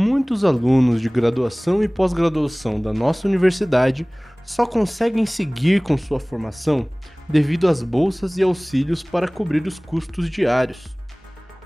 muitos alunos de graduação e pós-graduação da nossa universidade só conseguem seguir com sua formação devido às bolsas e auxílios para cobrir os custos diários.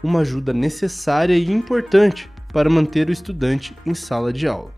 Uma ajuda necessária e importante para manter o estudante em sala de aula.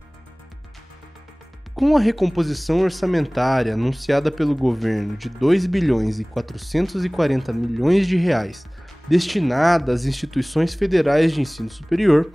Com a recomposição orçamentária anunciada pelo governo de 2 bilhões e 440 milhões de reais destinada às instituições federais de ensino superior,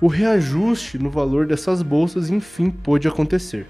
o reajuste no valor dessas bolsas enfim pôde acontecer.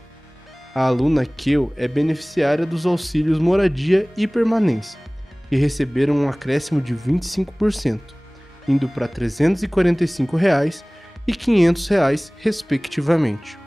A aluna Keu é beneficiária dos auxílios moradia e permanência, que receberam um acréscimo de 25%, indo para 345 reais e 500 reais, respectivamente.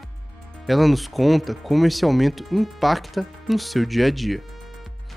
Ela nos conta como esse aumento impacta no seu dia a dia.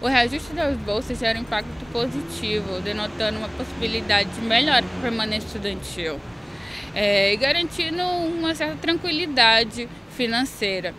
O reajuste das bolsas gera um impacto positivo, denotando uma possibilidade de melhor permanência estudantil é, e garantindo uma certa tranquilidade financeira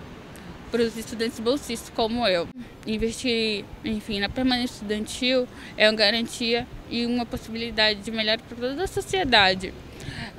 para os estudantes bolsistas como eu. Investir, enfim, na permanência estudantil é uma garantia e uma possibilidade de melhor para toda a sociedade,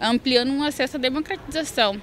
ampliando um acesso à democratização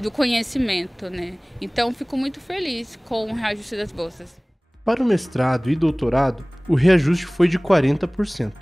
do conhecimento, né? Então fico muito feliz com o reajuste das bolsas. Para o mestrado e doutorado, o reajuste foi de 40%.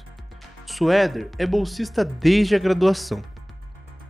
Sueder é bolsista desde a graduação.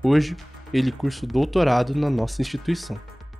Hoje, ele cursa o doutorado na nossa instituição.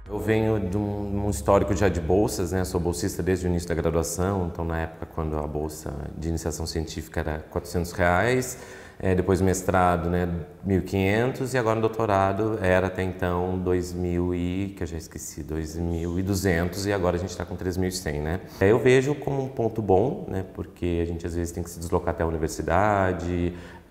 Eu venho de um, histórico já de bolsas, né? Sou bolsista desde o início da graduação, então na época quando a bolsa de iniciação científica era 400 reais, é, depois mestrado, né, 1.500 e agora no doutorado era até então 2.000 e que eu já esqueci, 2.200 e agora a gente está com 3.100, né? É, eu vejo como um ponto bom, né, porque a gente às vezes tem que se deslocar até a universidade,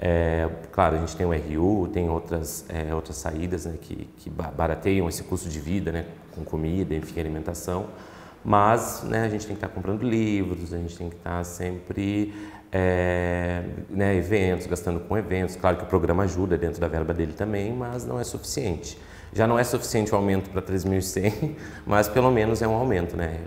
é, claro, a gente tem o RU, tem outras, é, outras saídas né, que, que barateiam esse custo de vida, né, com comida, enfim, alimentação, mas né, a gente tem que estar comprando livros, a gente tem que estar sempre é, né, eventos, gastando com eventos. Claro que o programa ajuda dentro da verba dele também, mas não é suficiente. Já não é suficiente o aumento para 3.100, mas pelo menos é um aumento, né,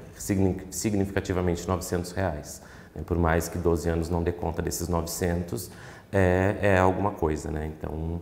significativamente 900 reais. Né, por mais que 12 anos não dê conta desses 900, é, é alguma coisa, né? Então,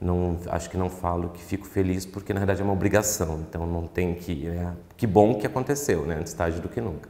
não, acho que não falo que fico feliz porque na verdade é uma obrigação, então não tem que, né? que bom que aconteceu, né? Antes tarde do que nunca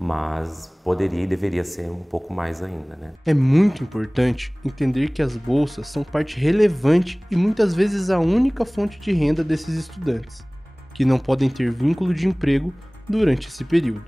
mas poderia e deveria ser um pouco mais ainda, né? É muito importante entender que as bolsas são parte relevante e muitas vezes a única fonte de renda desses estudantes, que não podem ter vínculo de emprego durante esse período.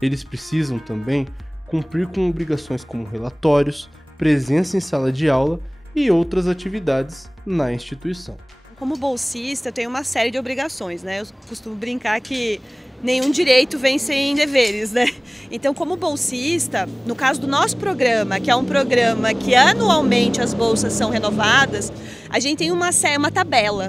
Eles precisam também cumprir com obrigações como relatórios, presença em sala de aula e outras atividades na instituição. Como bolsista, eu tenho uma série de obrigações, né? Eu costumo brincar que nenhum direito vem sem deveres, né? Então, como bolsista, no caso do nosso programa, que é um programa que anualmente as bolsas são renovadas, a gente tem uma, uma tabela,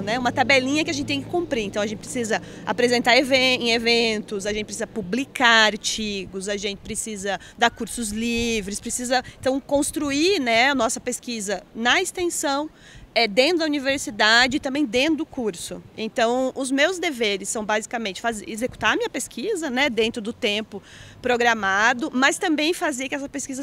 né? Uma tabelinha que a gente tem que cumprir. Então, a gente precisa apresentar em eventos, a gente precisa publicar artigos, a gente precisa dar cursos livres, precisa, então, construir né, a nossa pesquisa na extensão, é, dentro da universidade e também dentro do curso. Então, os meus deveres são basicamente fazer, executar a minha pesquisa né, dentro do tempo programado, mas também fazer que essa pesquisa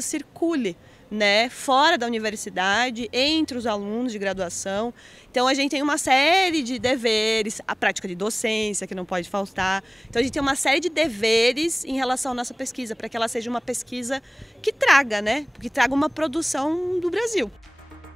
circule né, fora da universidade, entre os alunos de graduação. Então a gente tem uma série de deveres, a prática de docência que não pode faltar. Então a gente tem uma série de deveres em relação à nossa pesquisa, para que ela seja uma pesquisa que traga, né, que traga uma produção do Brasil.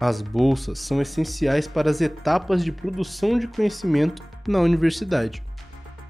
As bolsas são essenciais para as etapas de produção de conhecimento na universidade.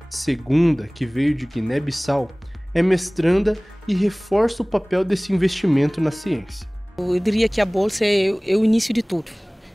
Segunda, que veio de Guiné-Bissau, é mestranda e reforça o papel desse investimento na ciência. Eu diria que a bolsa é, é o início de tudo.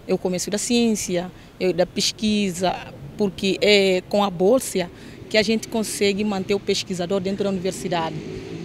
É o começo da ciência, é da pesquisa, porque é com a bolsa que a gente consegue manter o pesquisador dentro da universidade.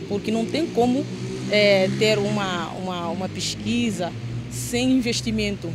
Porque não tem como é, ter uma, uma, uma pesquisa sem investimento.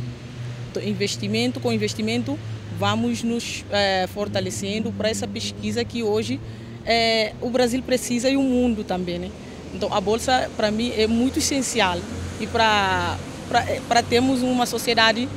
Investimento com investimento, vamos nos é, fortalecendo para essa pesquisa que hoje é, o Brasil precisa e o mundo também. Né? Então, a Bolsa, para mim, é muito essencial e para é, termos uma sociedade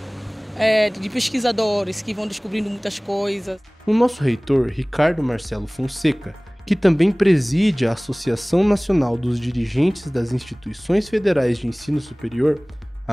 é, de pesquisadores que vão descobrindo muitas coisas. O nosso reitor, Ricardo Marcelo Fonseca, que também preside a Associação Nacional dos Dirigentes das Instituições Federais de Ensino Superior,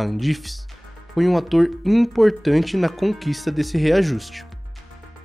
Andifes, foi um ator importante na conquista desse reajuste.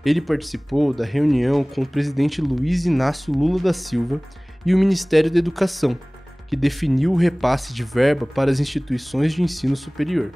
Ele participou da reunião com o presidente Luiz Inácio Lula da Silva e o Ministério da Educação, que definiu o repasse de verba para as instituições de ensino superior,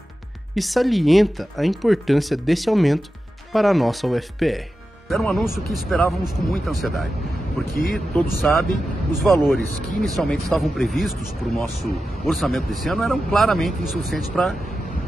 e salienta a importância desse aumento para a nossa UFPR. Era um anúncio que esperávamos com muita ansiedade, porque todos sabem os valores que inicialmente estavam previstos para o nosso orçamento desse ano eram claramente insuficientes para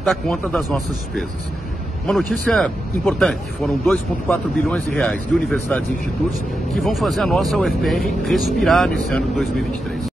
dar conta das nossas despesas. Uma notícia importante: foram 2,4 bilhões de reais de universidades e institutos que vão fazer a nossa UFPR respirar nesse ano de 2023.